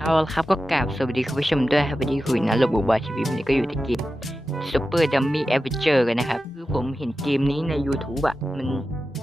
เอาละครับก็กราบสวัสดีคุณผู้ชมด้วยครับวันนี้คุยนะระบุวาทีวีวันนี้ก็อยู่ในเกม Super Dummy Adventure กันนะครับ คือผมเห็นเกมนี้ใน YouTube อะ มัน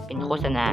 เป็นโฆษณา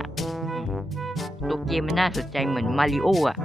ตัวเกมมันน่าสนใจเหมือนมาริโออะ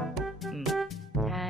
ใช่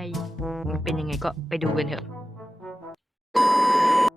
มันเป็นยังไงก็ไปดูกันเถอะ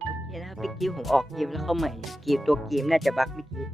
โอเคนะครับเมื่อกี้ผมออกเกมแล้วเข้าใหม่เกมตัวเกมน่าจะบั๊กเมื่อกี้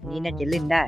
อันนี้น่าจะเล่นได้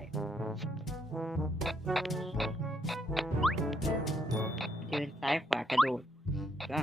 เดินซ้ายขวากระโดดก็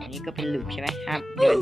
อันนี้ก็เป็นหลุมใช่ไหมห้ามเดิน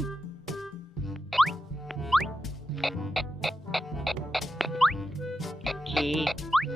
โอเค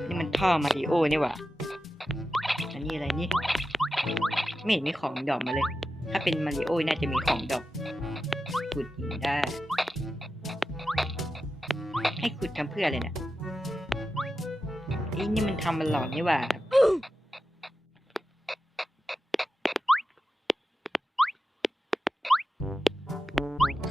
นี่มันท่อมาริโอนี่หว่าอันนี้อะไรนี่ไม่เห็นมีของดอกมาเลย ถ้าเป็นมาริโอน่าจะมีของดอกขุดหินได้ ให้ขุดทำเพื่ออะไรเนี่ยไอ้นี่มันทำมันหลอนนี่หว่า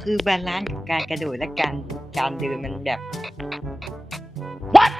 คือบาลานซ์กับการกระโดดและการการเดินมันแบบ What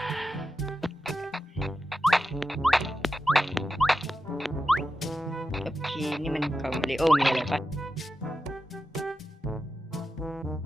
โอเคนี่มันของมาริโอมีอะไรปะ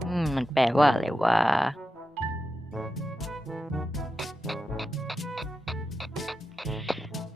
อืม มันแปลว่าอะไรวะ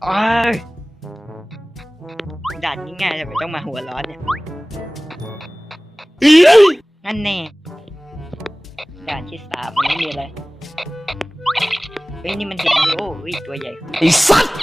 โอ้ยด่านนี้ง่ายแต่ไม่ต้องมาหัวร้อนเนี่ยนั่นแน่ด่านที่สามมันไม่มีอะไรเฮ้ยนี่มันเห็นมาริโอ้ยตัวใหญ่ไอ้สัตว์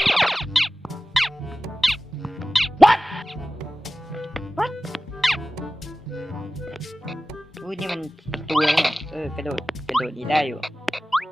อุ้ยนี่มันตัวเนี่ยเออกระโดดกระโดดดีได้อยู่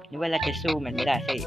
นึกว่าเราจะสู้มันไม่ได้สิ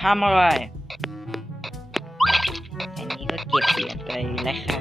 ทำอะไร อันนี้ก็เก็บเหรียญไปแล้วค่ะ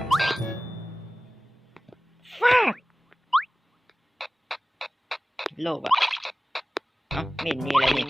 ฟากโลบอะเอ้าไม่เห็นมีอะไรนี่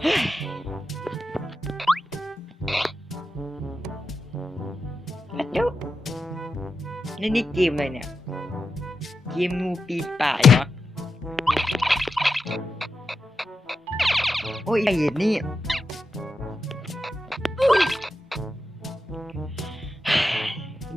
เฮ้เดี๋ยวนี่นี่เกมอะไรเนี่ย เกมงูปีนป่ายเหรอ อ้ยไอ้เห็นนี่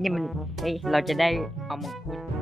นี่มันเฮ้ยเราจะได้เอามังคุด